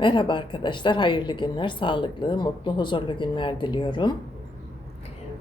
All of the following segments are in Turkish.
Merhaba arkadaşlar, hayırlı günler, sağlıklı, mutlu, huzurlu günler diliyorum.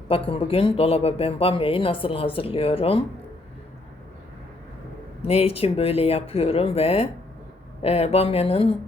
Bakın bugün dolaba ben bamyayı nasıl hazırlıyorum, ne için böyle yapıyorum ve e, bamyanın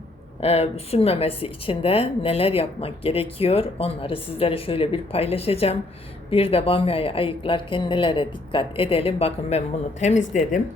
e, sünmemesi için de neler yapmak gerekiyor onları sizlere şöyle bir paylaşacağım. Bir de bamyayı ayıklarken nelere dikkat edelim. Bakın ben bunu temizledim.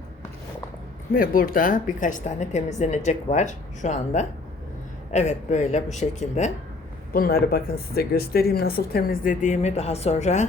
Ve burada birkaç tane temizlenecek var şu anda. Evet böyle bu şekilde. Bunları bakın size göstereyim nasıl temizlediğimi. Daha sonra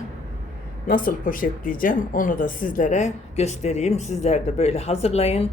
nasıl poşetleyeceğim onu da sizlere göstereyim. Sizler de böyle hazırlayın.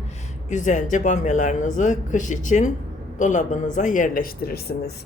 Güzelce bamyalarınızı kış için dolabınıza yerleştirirsiniz.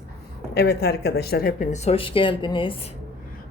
Evet arkadaşlar hepiniz hoş geldiniz.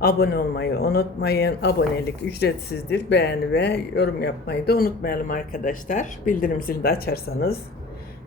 Abone olmayı unutmayın. Abonelik ücretsizdir. Beğeni ve yorum yapmayı da unutmayalım arkadaşlar. Bildirim zilini de açarsanız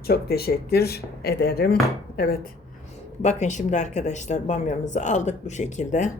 çok teşekkür ederim. Evet. Bakın şimdi arkadaşlar bamyamızı aldık bu şekilde.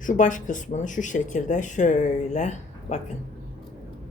Şu baş kısmını şu şekilde şöyle bakın.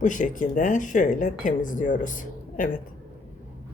Bu şekilde şöyle temizliyoruz. Evet.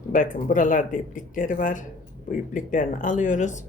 Bakın buralarda iplikleri var. Bu ipliklerini alıyoruz.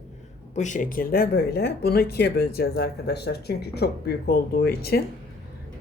Bu şekilde böyle. Bunu ikiye böleceğiz arkadaşlar. Çünkü çok büyük olduğu için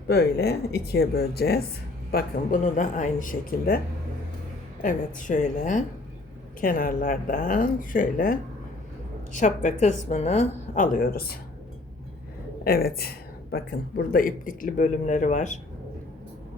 böyle ikiye böleceğiz. Bakın bunu da aynı şekilde. Evet şöyle kenarlardan şöyle şapka kısmını alıyoruz. Evet bakın burada iplikli bölümleri var.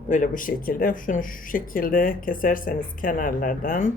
Böyle bu şekilde. Şunu şu şekilde keserseniz kenarlardan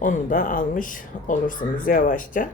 onu da almış olursunuz yavaşça.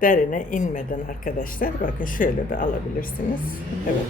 Derine inmeden arkadaşlar. Bakın şöyle de alabilirsiniz. Evet.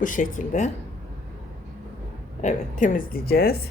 Bu şekilde. Evet temizleyeceğiz.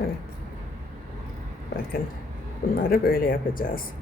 Evet. Bakın bunları böyle yapacağız.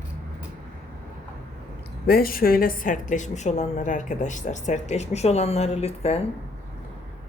Ve şöyle sertleşmiş olanları arkadaşlar. Sertleşmiş olanları lütfen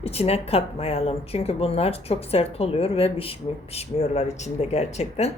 içine katmayalım. Çünkü bunlar çok sert oluyor ve pişmi, pişmiyorlar içinde gerçekten.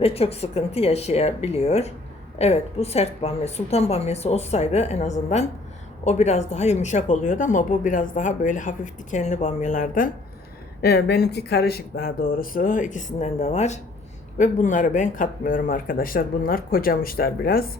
Ve çok sıkıntı yaşayabiliyor. Evet bu sert bamya. Sultan bamyası olsaydı en azından o biraz daha yumuşak oluyordu ama bu biraz daha böyle hafif dikenli bamyalardan. Benimki karışık daha doğrusu. İkisinden de var. Ve bunları ben katmıyorum arkadaşlar. Bunlar kocamışlar biraz.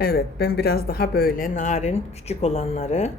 Evet ben biraz daha böyle narin küçük olanları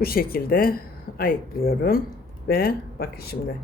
bu şekilde ayıklıyorum. Ve bakın şimdi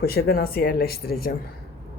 poşete nasıl yerleştireceğim.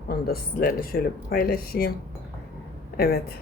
Onu da sizlerle şöyle paylaşayım. Evet.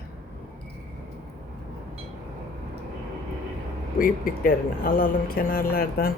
Bu ipliklerini alalım kenarlardan.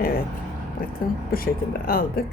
Evet. Bakın bu şekilde aldık.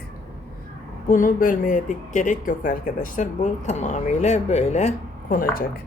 Bunu bölmeye gerek yok arkadaşlar. Bu tamamıyla böyle konacak.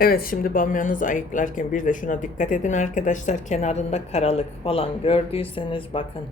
Evet şimdi bamyanızı ayıklarken bir de şuna dikkat edin arkadaşlar. Kenarında karalık falan gördüyseniz bakın.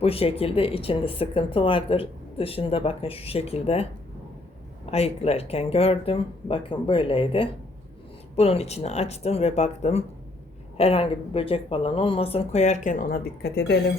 Bu şekilde içinde sıkıntı vardır. Dışında bakın şu şekilde ayıklarken gördüm. Bakın böyleydi. Bunun içini açtım ve baktım. Herhangi bir böcek falan olmasın. Koyarken ona dikkat edelim.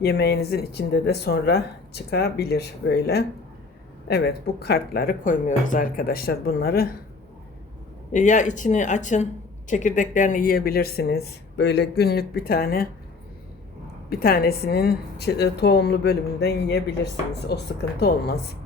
Yemeğinizin içinde de sonra çıkabilir böyle. Evet bu kartları koymuyoruz arkadaşlar bunları. Ya içini açın çekirdeklerini yiyebilirsiniz. Böyle günlük bir tane bir tanesinin e, tohumlu bölümünden yiyebilirsiniz. O sıkıntı olmaz.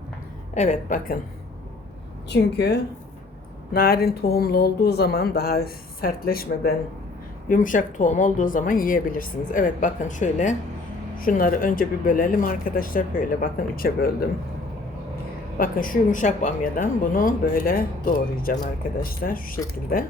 Evet bakın. Çünkü narin tohumlu olduğu zaman daha sertleşmeden yumuşak tohum olduğu zaman yiyebilirsiniz. Evet bakın şöyle şunları önce bir bölelim arkadaşlar. Böyle bakın üçe böldüm. Bakın şu yumuşak bamyadan bunu böyle doğrayacağım arkadaşlar. Şu şekilde.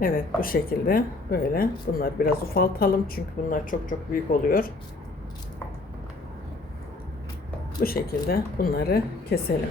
Evet bu şekilde böyle. Bunlar biraz ufaltalım çünkü bunlar çok çok büyük oluyor. Bu şekilde bunları keselim.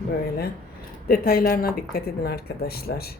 Böyle. Detaylarına dikkat edin arkadaşlar.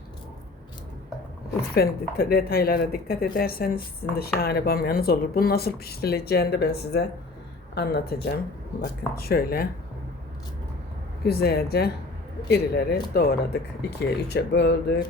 Lütfen detaylara dikkat ederseniz sizin de şahane bamyanız olur. Bunu nasıl pişirileceğini de ben size anlatacağım. Bakın şöyle güzelce irileri doğradık. 2'ye 3'e böldük.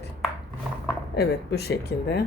Evet bu şekilde.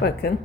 Bakın.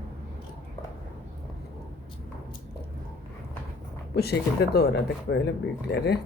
Bu şekilde doğradık böyle büyükleri.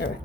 Evet.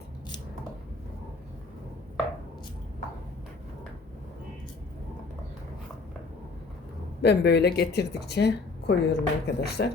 Ben böyle getirdikçe koyuyorum arkadaşlar.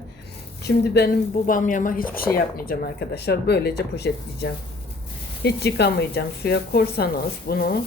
Şimdi benim bu bamyama hiçbir şey yapmayacağım arkadaşlar. Böylece poşetleyeceğim. Hiç yıkamayacağım. Suya korsanız bunu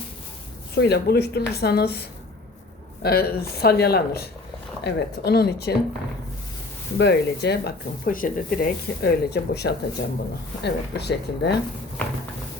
suyla buluşturursanız e, salyalanır. Evet onun için böylece bakın poşete direkt öylece boşaltacağım bunu. Evet bu şekilde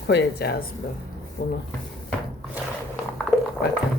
koyacağız bu- bunu. Bakın.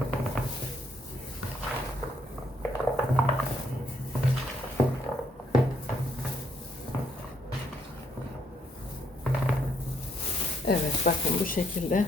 Evet bakın bu şekilde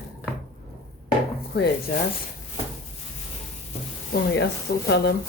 koyacağız. Bunu yassıltalım.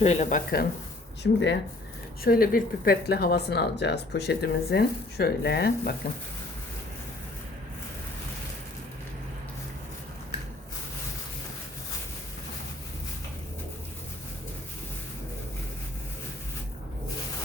Şöyle bakın. Şimdi şöyle bir pipetle havasını alacağız poşetimizin. Şöyle bakın.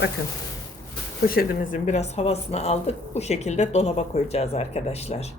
Bakın. Poşetimizin biraz havasını aldık. Bu şekilde dolaba koyacağız arkadaşlar.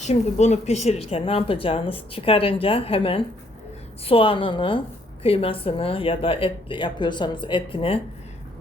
Şimdi bunu pişirirken ne yapacağınız? Çıkarınca hemen soğanını, kıymasını ya da et yapıyorsanız etini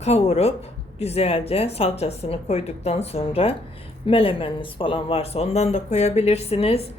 kavurup güzelce salçasını koyduktan sonra melemeniniz falan varsa ondan da koyabilirsiniz.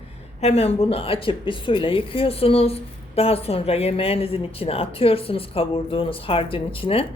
Hemen bunu açıp bir suyla yıkıyorsunuz. Daha sonra yemeğinizin içine atıyorsunuz kavurduğunuz harcın içine.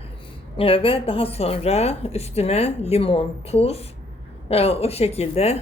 Ee, ve daha sonra üstüne limon, tuz e, o şekilde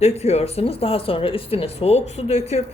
döküyorsunuz. Daha sonra üstüne soğuk su döküp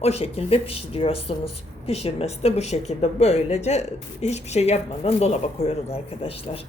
o şekilde pişiriyorsunuz. Pişirmesi de bu şekilde. Böylece hiçbir şey yapmadan dolaba koyuyoruz arkadaşlar.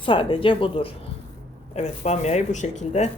Sadece budur. Evet bamyayı bu şekilde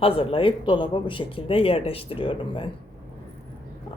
hazırlayıp dolaba bu şekilde yerleştiriyorum ben.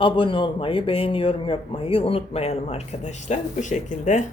Abone olmayı, beğeni yorum yapmayı unutmayalım arkadaşlar. Bu şekilde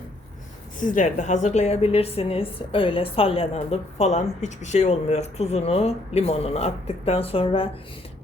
Sizler de hazırlayabilirsiniz. Öyle salyananıp falan hiçbir şey olmuyor. Tuzunu, limonunu attıktan sonra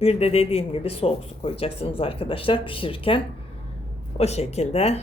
bir de dediğim gibi soğuk su koyacaksınız arkadaşlar pişirirken. O şekilde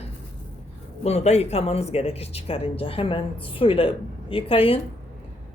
bunu da yıkamanız gerekir çıkarınca. Hemen suyla yıkayın.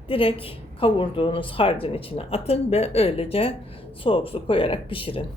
Direkt kavurduğunuz harcın içine atın ve öylece soğuk su koyarak pişirin.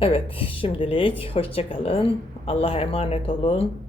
Evet, şimdilik hoşçakalın. Allah'a emanet olun.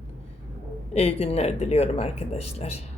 İyi günler diliyorum arkadaşlar.